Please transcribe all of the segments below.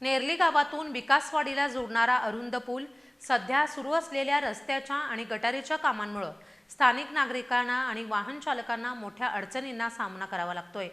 नेरली गावातून विकासवाडीला जोडणारा अरुंद पूल सध्या सुरू असलेल्या रस्त्याच्या आणि गटारीच्या कामांमुळे स्थानिक नागरिकांना आणि वाहन चालकांना मोठ्या अडचणींना सामना करावा लागतोय.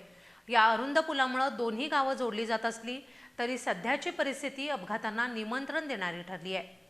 या अरुंद पुलामुळे दोन्ही गावं जोडली जात असली तरी सध्याची परिस्थिती अपघातांना निमंत्रण देणारी ठरली आहे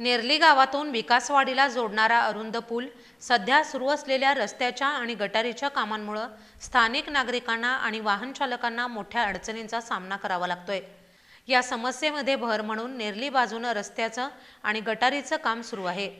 नेरली गावातून विकासवाडीला जोडणारा अरुंद पूल सध्या सुरू असलेल्या रस्त्याच्या आणि गटारीच्या कामांमुळं स्थानिक नागरिकांना आणि वाहन चालकांना मोठ्या अडचणींचा सामना करावा लागतोय. या समस्येमध्ये भर म्हणून नेरली बाजूनं रस्त्याचं आणि गटारीचं काम सुरू आहे.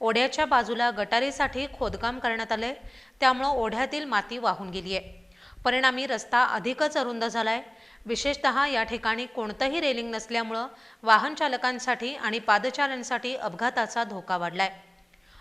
ओढ्याच्या बाजूला गटारीसाठी खोदकाम करण्यात आलंय. त्यामुळं ओढ्यातील माती वाहून गेली आहे परिणामी रस्ता अधिकच अरुंद झालाय. विशेषतः या ठिकाणी कोणतंही रेलिंग नसल्यामुळं वाहन चालकांसाठी आणि पादचाऱ्यांसाठी अपघाताचा धोका वाढलाय.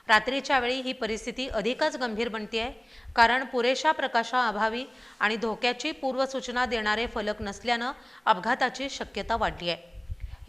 रात्रीच्या वेळी ही परिस्थिती अधिकच गंभीर बनते आहे कारण पुरेशा प्रकाशाअभावी आणि धोक्याची पूर्वसूचना देणारे फलक नसल्यानं अपघाताची शक्यता वाढली आहे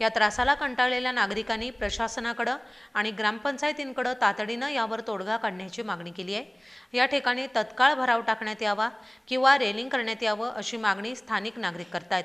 या त्रासाला कंटाळलेल्या नागरिकांनी प्रशासनाकडं आणि ग्रामपंचायतींकडं तातडीनं यावर तोडगा काढण्याची मागणी केली आहे. या ठिकाणी तत्काळ भराव टाकण्यात यावा किंवा रेलिंग करण्यात यावं अशी मागणी स्थानिक नागरिक करतायत.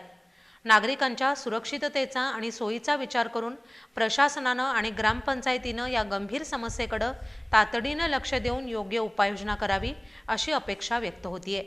नागरिकांच्या सुरक्षिततेचा आणि सोयीचा विचार करून प्रशासनानं आणि ग्रामपंचायतीनं या गंभीर समस्येकडं तातडीनं लक्ष देऊन योग्य उपाययोजना करावी अशी अपेक्षा व्यक्त होतीये.